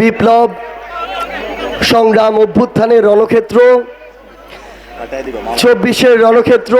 বিপ্লব, সংগ্রাম, অভ্যুত্থানের রণক্ষেত্র, চব্বিশের রণক্ষেত্র,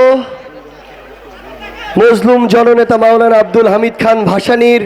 মজলুম জননেতা মাওলানা আব্দুল হামিদ খান ভাসানীর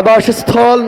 আবাসস্থল,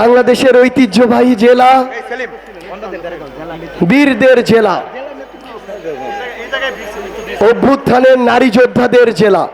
বাংলাদেশের ঐতিহ্যবাহী জেলা, বীরদের জেলা, অভ্যুত্থানের নারী যোদ্ধাদের জেলা,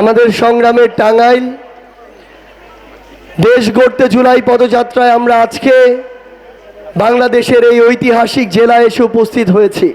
আমাদের সংগ্রামের টাঙ্গাইল দেশ গড়তে জুলাই পদযাত্রায় আমরা আজকে বাংলাদেশের এই ঐতিহাসিক জেলায় এসে উপস্থিত হয়েছি।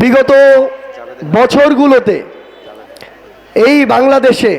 বিগত বছরগুলোতে এই বাংলাদেশে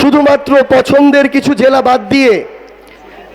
শুধুমাত্র পছন্দের কিছু জেলা বাদ দিয়ে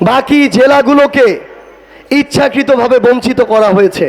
বাকি জেলাগুলোকে ইচ্ছাকৃতভাবে বঞ্চিত করা হয়েছে।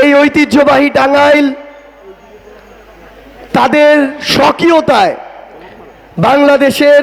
এই ঐতিহ্যবাহী টাঙ্গাইল তাদের স্বকীয়তায় বাংলাদেশের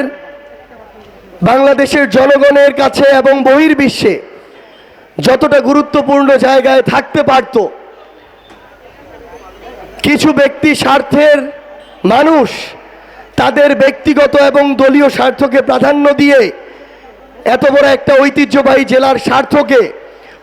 বাংলাদেশের জনগণের কাছে এবং বহির্বিশ্বে যতটা গুরুত্বপূর্ণ জায়গায় থাকতে পারত, কিছু ব্যক্তি স্বার্থের মানুষ তাদের ব্যক্তিগত এবং দলীয় স্বার্থকে প্রাধান্য দিয়ে এত বড় একটা ঐতিহ্যবাহী জেলার স্বার্থকে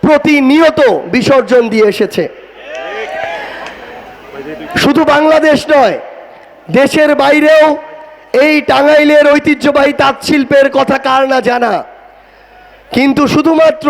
প্রতিনিয়ত বিসর্জন দিয়ে এসেছে। শুধু বাংলাদেশ নয়, দেশের বাইরেও এই টাঙ্গাইলের ঐতিহ্যবাহী তাঁত শিল্পের কথা কার না জানা। কিন্তু শুধুমাত্র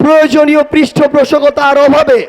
প্রয়োজনীয় পৃষ্ঠপোষকতার অভাবে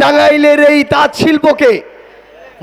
টাঙ্গাইলের এই তাঁত শিল্পকে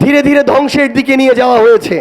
ধীরে ধীরে ধ্বংসের দিকে নিয়ে যাওয়া হয়েছে।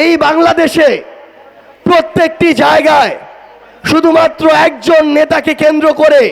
এই বাংলাদেশে প্রত্যেকটি জায়গায় শুধুমাত্র একজন নেতাকে কেন্দ্র করে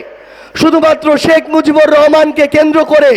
শুধুমাত্র শেখ মুজিবুর রহমানকে কেন্দ্র করে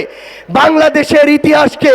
বাংলাদেশের ইতিহাসকে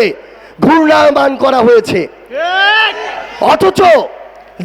ঘূর্ণায়মান করা হয়েছে। অথচ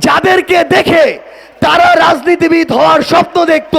যাদেরকে দেখে তারা রাজনীতিবিদ হওয়ার স্বপ্ন দেখত,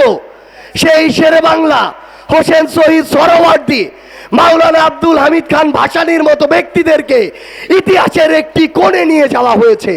সেই শেরে বাংলা, হোসেন শহীদ সরওয়ার্দী, মাওলানা আব্দুল হামিদ খান ভাসানির মতো ব্যক্তিদেরকে ইতিহাসের একটি কোণে নিয়ে যাওয়া হয়েছে।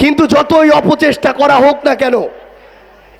কিন্তু যতই অপচেষ্টা করা হোক না কেন,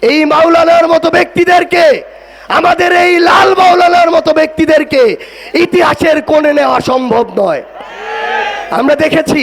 এই মাওলানার মতো ব্যক্তিদেরকে আমাদের এই লাল মাওলানার মতো ব্যক্তিদেরকে ইতিহাসের কোণে নেওয়া সম্ভব নয়। আমরা দেখেছি,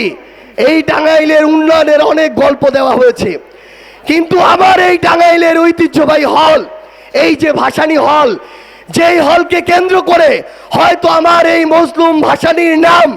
এই টাঙ্গাইলের উন্নয়নের অনেক গল্প দেওয়া হয়েছে। কিন্তু আমার এই টাঙ্গাইলের ঐতিহ্যবাহী হল, এই যে ভাসানী হল, যেই হলকে কেন্দ্র করে হয়তো আমার এই মজলুম ভাসানীর নাম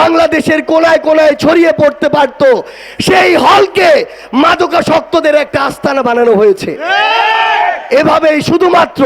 বাংলাদেশের কোনায় কোনায় ছড়িয়ে পড়তে পারত, সেই হলকে মাদকাসক্তদের একটা আস্তানা বানানো হয়েছে। এভাবেই শুধুমাত্র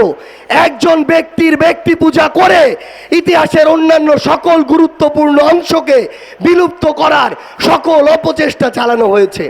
একজন ব্যক্তির ব্যক্তি পূজা করে ইতিহাসের অন্যান্য সকল গুরুত্বপূর্ণ অংশকে বিলুপ্ত করার সকল অপচেষ্টা চালানো হয়েছে।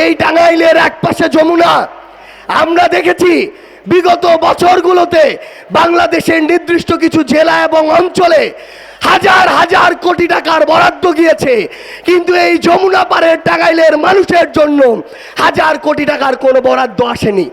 এই টাঙ্গাইলের এক পাশে যমুনা, আমরা দেখেছি বিগত বছরগুলোতে বাংলাদেশের নির্দিষ্ট কিছু জেলা এবং অঞ্চলে হাজার হাজার কোটি টাকার বরাদ্দ গিয়েছে। কিন্তু এই যমুনা পাড়ের টাঙ্গাইলের মানুষের জন্য হাজার কোটি টাকার কোনো বরাদ্দ আসেনি।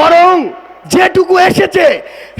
বরং যেটুকু এসেছে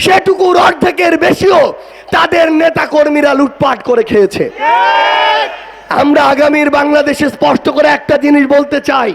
সেটুকুর অর্ধেকের বেশিও তাদের নেতা কর্মীরা লুটপাট করে খেয়েছে। আমরা আগামীর বাংলাদেশে স্পষ্ট করে একটা জিনিস বলতে চাই।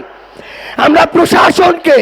আমরা প্রশাসনকে,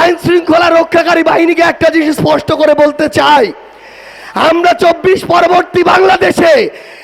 আইন শৃঙ্খলা রক্ষাকারী বাহিনীকে একটা জিনিস স্পষ্ট করে বলতে চাই। আমরা চব্বিশ পরবর্তী বাংলাদেশে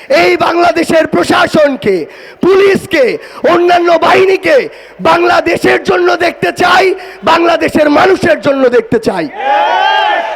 এই বাংলাদেশের প্রশাসনকে, পুলিশকে, অন্যান্য বাহিনীকে বাংলাদেশের জন্য দেখতে চাই, বাংলাদেশের মানুষের জন্য দেখতে চাই।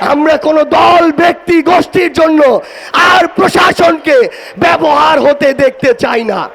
আমরা কোনো দল, ব্যক্তি, গোষ্ঠীর জন্য আর প্রশাসনকে ব্যবহার হতে দেখতে চাই না।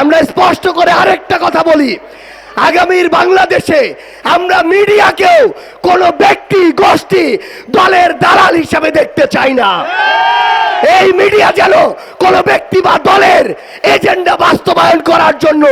আমরা স্পষ্ট করে আরেকটা কথা বলি। আগামীর বাংলাদেশে আমরা মিডিয়াকেও কোনো ব্যক্তি, গোষ্ঠী, দলের দালাল হিসাবে দেখতে চাই না। এই মিডিয়া যেন কোনো ব্যক্তি বা দলের এজেন্ডা বাস্তবায়ন করার জন্য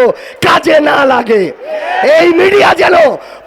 কাজে না লাগে। এই মিডিয়া যেন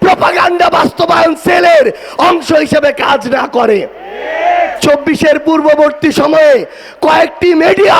প্রপাগান্ডা বাস্তবায়ন সেলের অংশ হিসেবে কাজ না করে। চব্বিশের পূর্ববর্তী সময়ে কয়েকটি মিডিয়া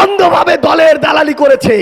অন্ধভাবে দলের দালালি করেছে।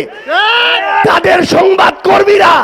তাদের সংবাদ কর্মীরা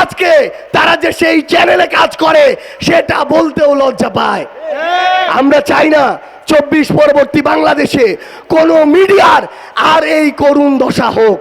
আজকে তারা যে সেই চ্যানেলে কাজ করে, সেটা বলতেও লজ্জা পায়। আমরা চাই না চব্বিশ পরবর্তী বাংলাদেশে কোনো মিডিয়ার আর এই করুণ দশা হোক।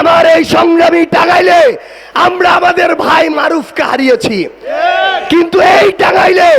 আমার এই সংগ্রামী টাঙ্গাইলে আমরা আমাদের ভাই মারুফকে হারিয়েছি। কিন্তু এই টাঙ্গাইলে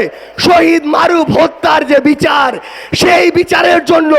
শহীদ মারুফ হত্যার যে বিচার, সেই বিচারের জন্য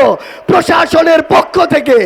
প্রশাসনের পক্ষ থেকে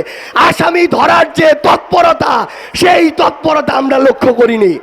আসামি ধরার যে তৎপরতা, সেই তৎপরতা আমরা লক্ষ্য করিনি।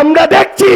আমরা দেখছি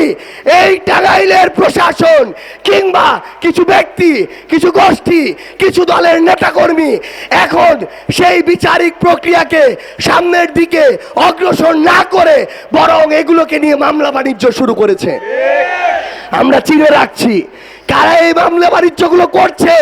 এই টাঙ্গাইলের প্রশাসন কিংবা কিছু ব্যক্তি, কিছু গোষ্ঠী, কিছু দলের নেতাকর্মী এখন সেই বিচারিক প্রক্রিয়াকে সামনের দিকে অগ্রসর না করে বরং এগুলোকে নিয়ে মামলা বাণিজ্য শুরু করেছে। আমরা চিনে রাখছি কারা এই মামলা বাণিজ্যগুলো করছে।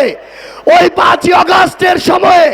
ওই পাঁচই অগাস্টের সময়ে,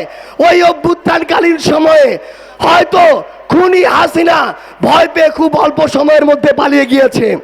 ওই অভ্যুত্থানকালীন সময়ে হয়তো খুনি হাসিনা ভয় পেয়ে খুব অল্প সময়ের মধ্যে পালিয়ে গিয়েছে।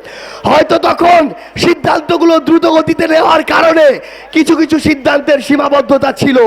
হয়তো তখন সিদ্ধান্তগুলো দ্রুত গতিতে নেওয়ার কারণে কিছু কিছু সিদ্ধান্তের সীমাবদ্ধতা ছিল।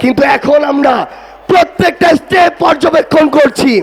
কিন্তু এখন আমরা প্রত্যেকটা স্টেপ পর্যবেক্ষণ করছি।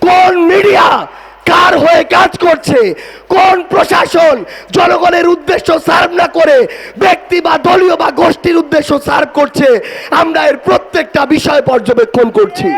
কোন মিডিয়া কার হয়ে কাজ করছে? কোন প্রশাসন জনগণের উদ্দেশ্য সার্ভ না করে ব্যক্তি বা দলীয় বা গোষ্ঠীর উদ্দেশ্য সার্ভ করছে? আমরা এর প্রত্যেকটা বিষয় পর্যবেক্ষণ করছি।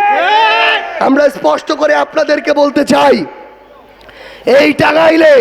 আমরা স্পষ্ট করে আপনাদেরকে বলতে চাই, এই টাঙ্গাইলে,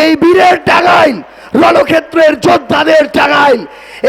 এই বীরের টাঙ্গাইল, রণক্ষেত্রের যোদ্ধাদের টাঙ্গাইল,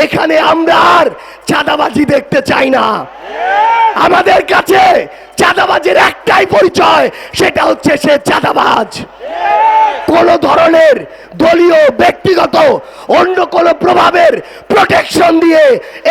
এখানে আমরা আর চাঁদাবাজি দেখতে চাই না। আমাদের কাছে চাঁদাবাজের একটাই পরিচয়, সেটা হচ্ছে সে চাঁদাবাজ। কোন ধরনের দলীয়, ব্যক্তিগত, অন্য কোন প্রভাবের প্রোটেকশন দিয়ে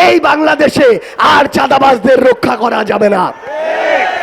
এই বাংলাদেশে আর চাঁদাবাজদের রক্ষা করা যাবে না।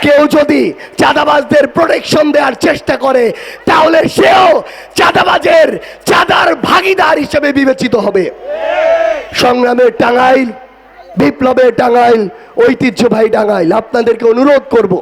কেউ যদি চাঁদাবাজদের প্রোটেকশন দেওয়ার চেষ্টা করে, তাহলে সেও চাঁদাবাজের চাঁদার ভাগিদার হিসেবে বিবেচিত হবে। সংগ্রামের টাঙ্গাইল, বিপ্লবের টাঙ্গাইল, ঐতিহ্যবাহী টাঙ্গাইল, আপনাদেরকে অনুরোধ করব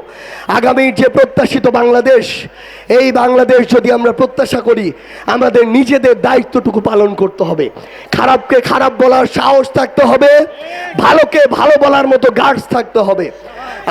আগামীর যে প্রত্যাশিত বাংলাদেশ, এই বাংলাদেশ যদি আমরা প্রত্যাশা করি, আমাদের নিজেদের দায়িত্বটুকু পালন করতে হবে। খারাপকে খারাপ বলার সাহস থাকতে হবে, ভালোকে ভালো বলার মতো গার্ডস থাকতে হবে।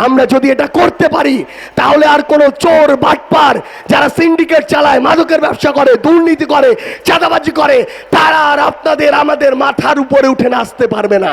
আমরা যদি এটা করতে পারি, তাহলে আর কোনো চোর, বাটপার যারা সিন্ডিকেট চালায়, মাদকের ব্যবসা করে, দুর্নীতি করে, চাঁদাবাজি করে, তারা আর আপনাদের আমাদের মাথার উপরে উঠে নাচতে পারবে না।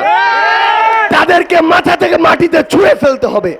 তাদেরকে মাথা থেকে মাটিতে ছুঁড়ে ফেলতে হবে।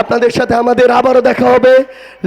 আপনাদের সাথে আমাদের আবারও দেখা হবে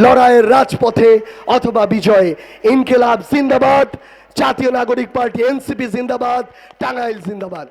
লড়াইয়ের রাজপথে অথবা বিজয়ে। ইনকিলাব জিন্দাবাদ, জাতীয় নাগরিক পার্টি, এনসিপি জিন্দাবাদ, টাঙ্গাইল জিন্দাবাদ।